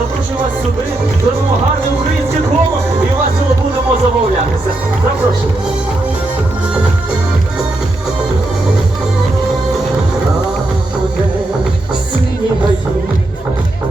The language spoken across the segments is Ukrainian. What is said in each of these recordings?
запрошую вас сюди, зробимо гарне українське коло і весело будемо забавлятися. Запрошую.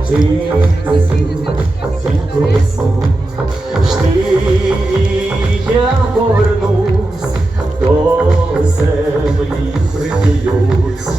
Ти тільки весну. Жди, і я повернусь, до землі притулюсь.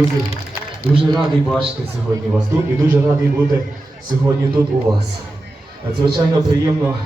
Друзі. Дуже радий бачити сьогодні вас тут і дуже радий бути сьогодні тут у вас. Надзвичайно приємно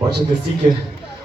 бачити стільки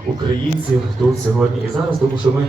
українців тут сьогодні і зараз, тому що ми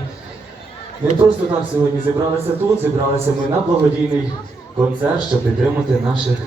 не просто так сьогодні зібралися тут, зібралися ми на благодійний концерт, щоб підтримати наших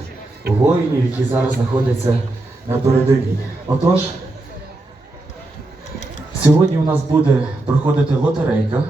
воїнів, які зараз знаходяться на передовій. Отож, сьогодні у нас буде проходити лотерейка,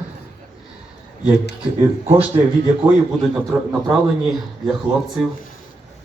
як, е, кошти від якої будуть напра- направлені для хлопців,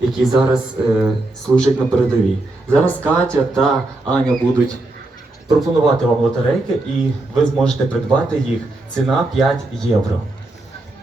які зараз е, служать на передовій. Зараз Катя та Аня будуть пропонувати вам лотерейки, і ви зможете придбати їх. Ціна 5 євро.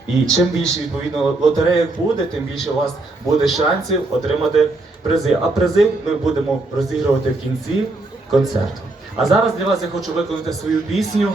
І чим більше відповідно лотереїк буде, тим більше у вас буде шансів отримати призи. А призи ми будемо розігрувати в кінці концерту. А зараз для вас я хочу виконати свою пісню,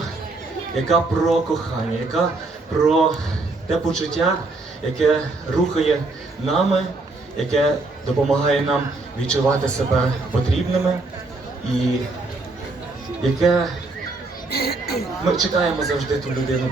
яка про кохання, яка про те почуття, яке рухає нами, яке допомагає нам відчувати себе потрібними і яке ми чекаємо завжди ту людину,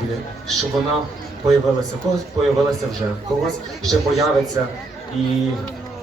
щоб вона появилася. Когось появилася вже, когось ще появиться. І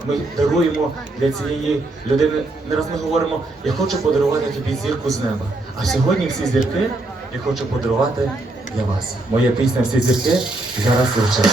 ми даруємо для цієї людини. Не раз ми говоримо, я хочу подарувати тобі зірку з неба. А сьогодні всі зірки я хочу подарувати для вас. Моя пісня Всі зірки зараз звучить.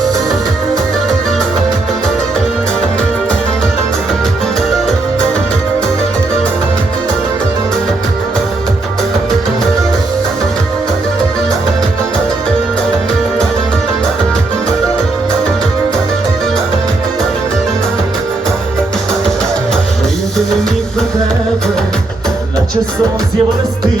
Сон з'явилась ти,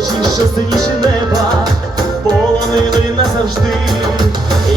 очі, що синіші неба, полонили назавжди,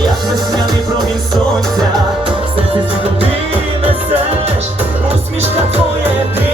як весняний промінь сонця, серце світом ти несеш, усмішка твоє диво,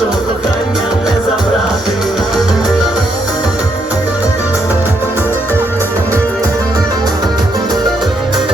нашого кохання не забрати.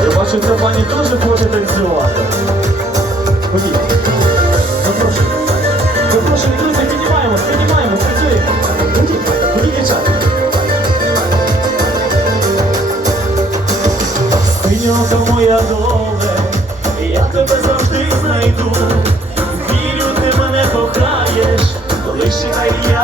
Я бачу, ця пані теж хоче танцювати. Ходіть. Запрошую. Запрошую, друзі, піднімаємось, піднімаємось, працюємо. Ходіть, ходіть, дівчата. Синьока моя доле, Siberia.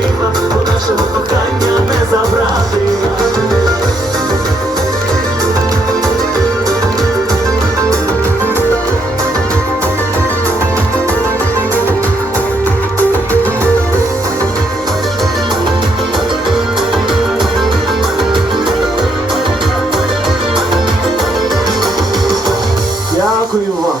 Дякую вам.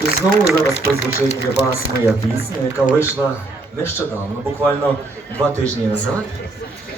І знову зараз прозвучить для вас моя пісня, яка вийшла нещодавно, буквально два тижні назад.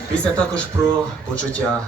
Пісня також про почуття,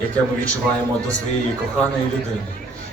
яке ми відчуваємо до своєї коханої людини.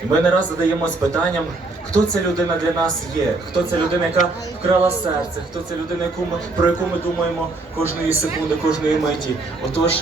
І ми не раз задаємось питанням, хто ця людина для нас є, хто ця людина, яка вкрала серце, хто ця людина, яку ми, про яку ми думаємо кожної секунди, кожної миті. Отож,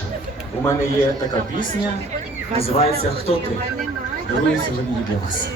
у мене є така пісня, називається Хто ти? Дарую для вас.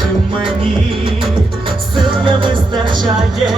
Розкажи мені, сил не вистачає,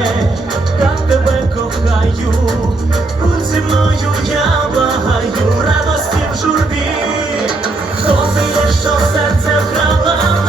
так тебе кохаю, будь зі мною я благаю, радості в журбі, хто ти є, що серце вкрала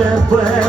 тебе,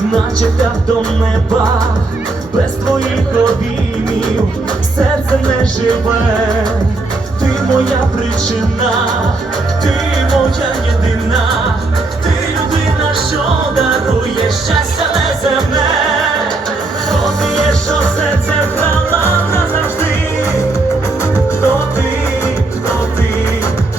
наче так до неба, без твоїх обіймів серце не живе, ти моя причина, ти моя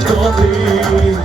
хто ти?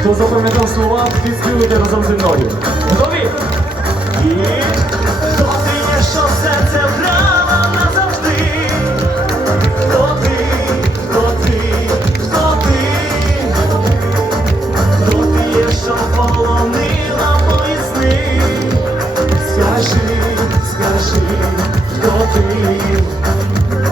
Хто запам'ятав слова, підспівуйте разом зі мною.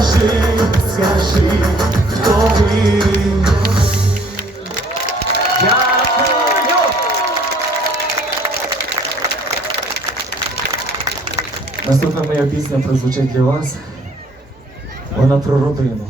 Скажи, скажи, хто? Дякую! Наступна моя пісня прозвучить для вас. Вона про родину.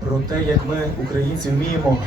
Про те, як ми, українці, вміємо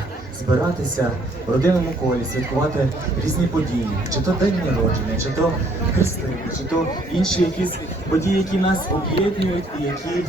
збиратися в родинному колі, святкувати різні події, чи то день народження, чи то хрестини, чи то інші якісь події, які нас об'єднують і які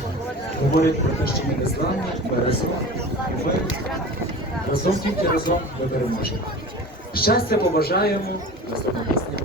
говорять про те, що ми не зламні, ми разом, і ми разом тільки разом ми переможемо. Щастя побажаємо. наступного пісня.